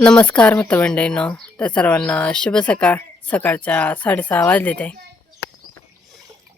नमस्कार मित्रमंडळीनो तर सर्वांना शुभ सकाळ सकाळच्या साडेसहा वाजले ते.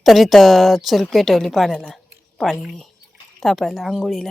तर इथं चूल पेटवली पाण्याला पाणी तापायला आंघोळीला.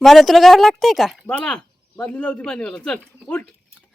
मला तुला गार लागते का? बाला बादली लावती पाणीवाला चल उठ.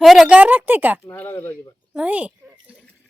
होय रे गार लागते का? नाही लागत अजिबात. नाही?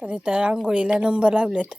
तर इथं आंघोळीला नंबर लावलेत.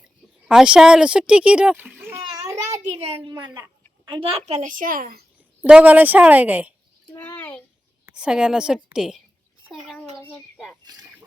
आज शाळेला सुट्टी की र मला. आणि बापाला शाळा. दोघाला शाळा आहे काय? सगळ्याला सुट्टी.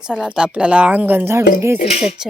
चला आता आपल्याला अंगण झाडून घ्यायचं स्वच्छ.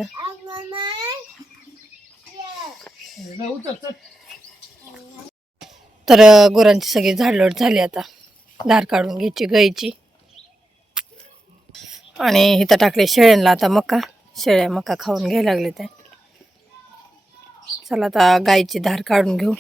तर गुरांची सगळी झाडलोट झाली आता. धार काढून घ्यायची गाईची. आणि इथं टाकले शेळ्यांना आता मका. शेळ्या मका खाऊन घ्यायला लागले ते. चला आता गाईची धार काढून घेऊ.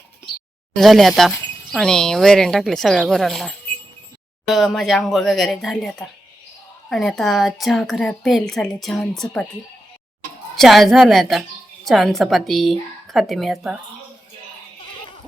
झाले आता. आणि वैरण टाकले सगळ्या गुरांना. माझ्या माझी आंघोळ वगैरे झाली आता. आणि आता चहा करा पेल चालली चहा आणि चपाती. चहा झाला आता. चहा आणि चपाती खाते मी आता.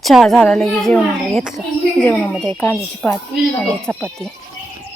चहा झाला लगेच जेवणामध्ये घेतलं. जेवणामध्ये कांद्याची पात आणि चपाती.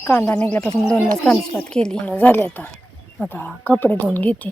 कांदा निघल्यापासून दोन तास कांद्याची पात केली. झाली आता. आता कपडे धुवून घेते.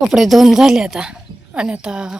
कपडे धुवून झाले आता. आणि आता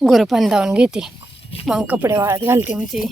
गुरं पाणी धावून घेते. मग कपडे वाळत घालते म्हणजे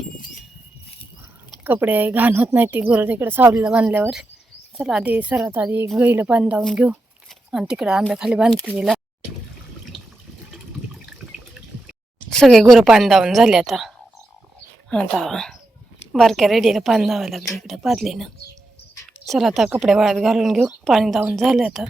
कपडे घाण होत नाही ती गुरं तिकडे सावलीला बांधल्यावर. चला आधी सर्वात आधी गईला पाणी धावून घेऊ. आणि तिकडे आंब्याखाली बांधते तिला. सगळे गुरं पान धावून झाले आता. आता बारक्या रेडीला पाणी धावायला लागले इकडे पादलीनं. चला आता कपडे वाळत घालून घेऊ. पाणी धावून झालं आता.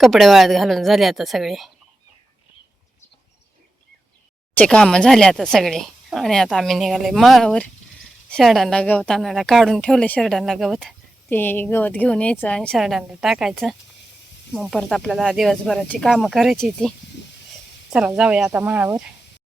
कपडे वाळत घालून झाले आता सगळे. चे काम झाले आता सगळे. आणि आता आम्ही निघाले माळावर. शरडांना गवत आणायला काढून ठेवले शरडांना गवत. ते गवत घेऊन यायचं आणि शरडांना टाकायचं. मग परत आपल्याला दिवसभराची कामं करायची ती. चला जाऊया आता माळावर.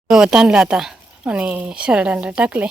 गवत आणलं आता आणि शरडांना टाकले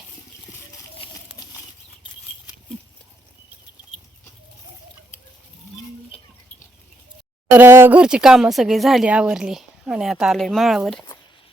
तर घरची कामं सगळी झाली आवरली आणि आता आलोय माळावर.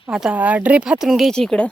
आता ड्रेप हातरून घ्यायची इकडं.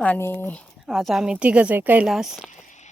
आणि आज आम्ही तिघंच आहे कैलास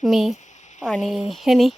मी आणि ह्यानी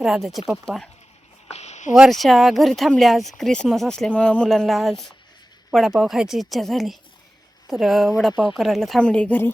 राधाचे पप्पा. वर्षा घरी थांबले आज क्रिसमस असल्यामुळं मुलांना आज वडापाव खायची इच्छा झाली. तर वडापाव करायला थांबली घरी.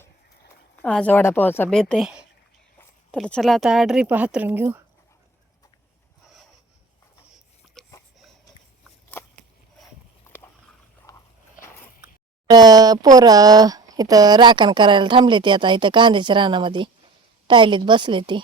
आज वडापावचा बेत आहे. तर चला आता ड्रीप हातरून घेऊ. पोरं इथं राखण करायला थांबले ते आता इथं कांद्याच्या रानामध्ये. टायलीत बसले ती.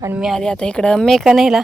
आणि मी आली आता इकडं मेका नेला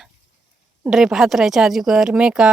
ड्रेप हातरायच्या अगोदर मेका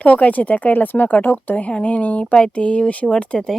ठोकायचे त्या कैलास मेका ठोकतोय. आणि ह्यानी पायती उशी वरते ते.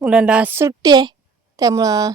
मुलांना आज सुट्टी आहे त्यामुळं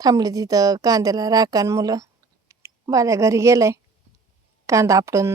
थांबले तिथं कांद्याला राखण मुलं. बाल्या घरी गेलाय. कांदा आपटून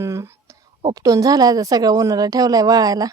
उपटून झाला आता सगळं उन्हाला ठेवलाय वाळायला.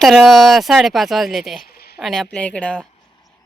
तर साडेपाच वाजले ते. आणि आपल्या इकडं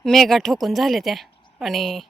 मेगा ठोकून झाले त्या. आणि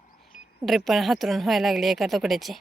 ड्रिप पण हातरून व्हायला लागली एका तुकड्याची.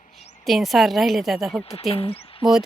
तीन सार राहिले ते आता फक्त तीन बोध.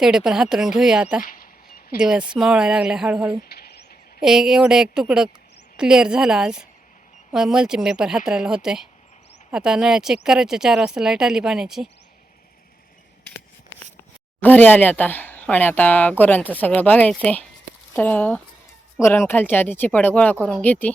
तेवढे पण हातरून घेऊया आता. दिवस मावळायला लागले हळूहळू. एक एवढं एक तुकडं क्लिअर झालं आज. मग मल्चिंग पेपर हातरायला होते आता नळ्या चेक करायचे चार वाजता लाइट आली पाण्याची. घरी आले आता. आणि आता गोरांचं सगळं बघायचं आहे तर गुरां खालच्या आधी चिपाडं गोळा करून घेते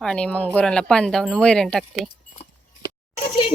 आणि मग गुरांना पान धावून वैरण टाकते.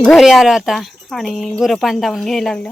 घरी आलो आता आणि गुरं पान धावून घ्यायला लागलं.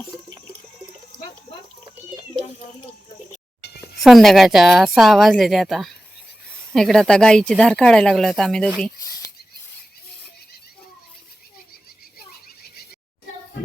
संध्याकाळच्या सहा वाजले ते आता. इकडं आता गाईची धार काढायला लागलो आता आम्ही दोघी.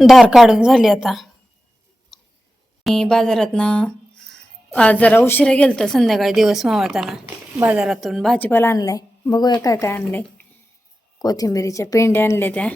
धार काढून झाली आता. मी बाजारातनं आज जरा उशिरा गेलं तर संध्याकाळी दिवस मावळताना. बाजारातून भाजीपाला आणलाय. बघूया काय काय आणलंय. कोथिंबिरीच्या पेंड्या आणल्या त्या.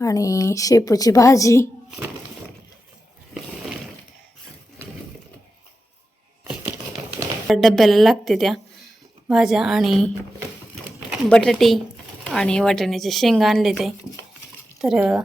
आणि शेपूची भाजी. डब्याला लागते त्या भाज्या आणि बटाटी आणि वाटाण्याचे शेंगा आणले ते. तर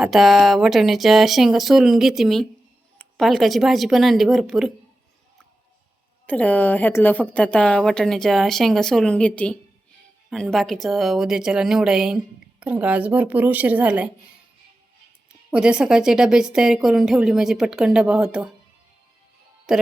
आता वाटाण्याच्या शेंगा सोलून घेते मी. पालकाची भाजी पण आणली भरपूर. तर ह्यातलं फक्त आता वाटाण्याच्या शेंगा सोलून घेते. आणि बाकीचं उद्याच्याला निवडा येईन कारण का आज भरपूर उशीर झाला आहे उद्या सकाळची डब्याची तयारी करून ठेवली म्हणजे पटकन डबा होतो. तर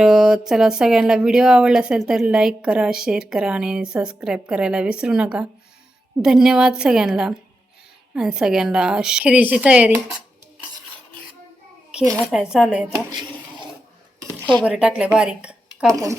चला सगळ्यांना व्हिडिओ आवडला असेल तर लाईक करा शेअर करा आणि सबस्क्राईब करायला विसरू नका. धन्यवाद सगळ्यांना. आणि सगळ्यांना खिरीची तयारी. खीर हाताय चालू आहे आता? खोबरे टाकले बारीक कापून.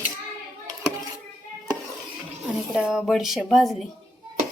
आणि इकडं बडीशेप भाजली.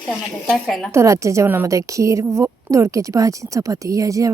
त्यामध्ये टाकायला. तर आजच्या जेवणामध्ये खीर व दोडक्याची भाजी चपाती या जेवण